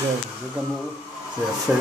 这这个猫在飞